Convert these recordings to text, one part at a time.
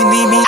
you need me.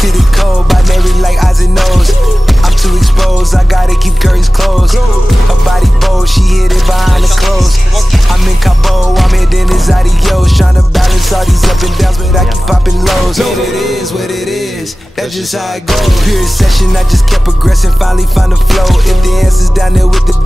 Titty cold, binary like eyes and nose. I'm too exposed, I gotta keep curtains closed. Her body bold, she hit it behind the clothes. I'm in Cabo, I'm hitting his adios. Tryna balance all these up and downs, but I keep popping lows. Man, it is what it is, that's just how it goes. Pure session, I just kept progressing, finally found the flow. If the answer's down there with the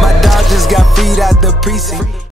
My dog just got freed out the precinct.